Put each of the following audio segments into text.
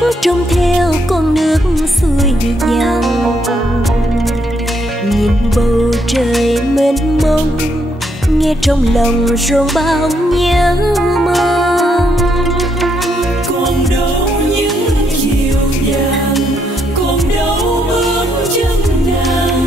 thiếp trông theo con nước xuôi dòng nhìn bầu trời mênh mông, nghe trong lòng rộn bao nhớ mong. Còn đâu những chiều vàng, còn đâu bước chân nàng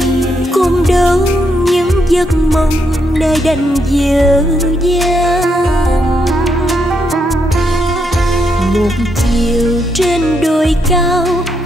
còn đâu những giấc mộng nơi đành dở dang trên đồi cao,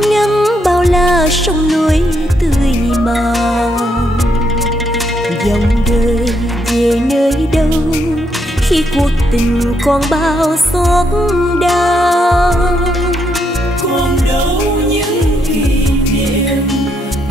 ngắm bao la sông núi tươi màu dòng đời về nơi đâu, khi cuộc tình còn bao xót đau. Còn đâu những kỷ niệm,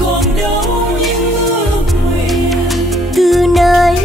còn đâu những ước nguyện. Từ nay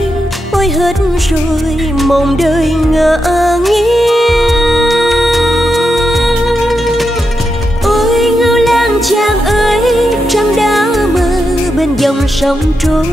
ôi hết rồi, mong đời ngỡ nghiêng sông trôi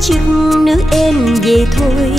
chừng nước em về thôi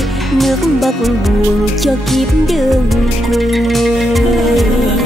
nước bắc buồn cho kiếp đơn côi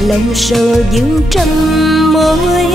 lòng sầu dưng trăm môi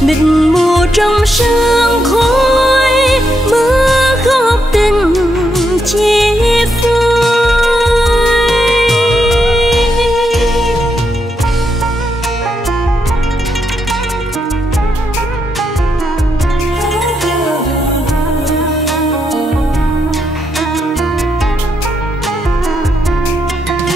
mịt mù trong sương khói mưa khóc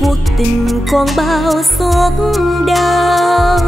cuộc tình còn bao xót đau.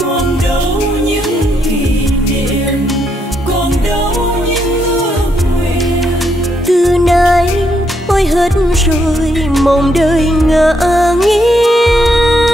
Còn đâu những kỷ niệm còn đâu những ước nguyện. Từ nay ôi hết rồi mong đời ngỡ nghiêng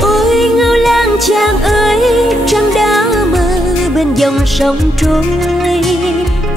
ôi ngưu lang chàng ơi trăng đã mơ bên dòng sông trôi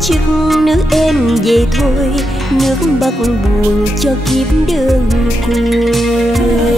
chức nước em về thôi, nước bắt buồn cho kiếp đơn côi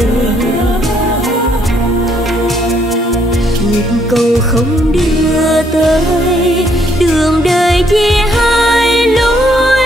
nhịp cầu không đưa tới, đường đời chia hai lối,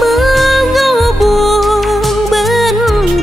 mưa ngâu buồn bên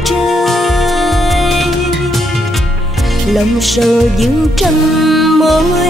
trời. Lòng sầu dưỡng trăm môi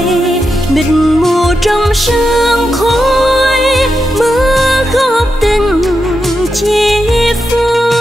mịt mù trong sương khói mưa khóc tình chia phôi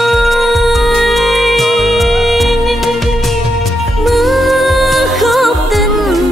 mưa góp tình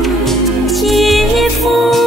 chia phôi